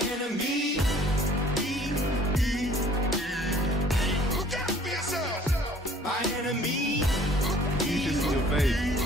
My enemy. Look out for yourself. My enemy. This is your.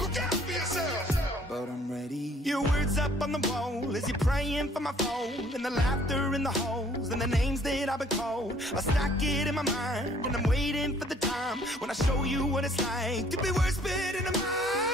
Look out for yourself. But I'm ready. Your words up on the wall as you're praying for my phone, and the laughter in the holes, and the names that I've been called. I stack it in my mind, and I'm waiting for the time when I show you what it's like to be worse fit in a mind.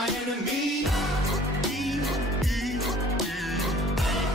My enemy.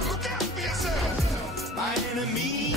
Look out for yourself. My enemy.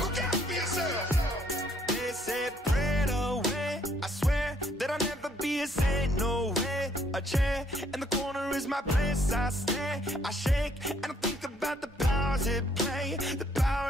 Look out for yourself. They said, pray away. I swear that I'll never be a saint. No way. A chair in the corner is my place. I stare, I shake, and I think about the powers it play.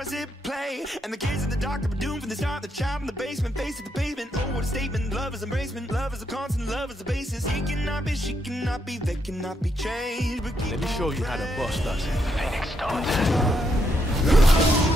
Powers it play. And the kids in the dark that were doomed from the start. The child in the basement, face to the pavement. Oh, what a statement. Love is embracement. Love is a constant. Love is the basis. He cannot be, she cannot be, they cannot be changed. But keep Let me show you how to bust us. Phoenix starts.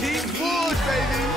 Keep fooled, baby.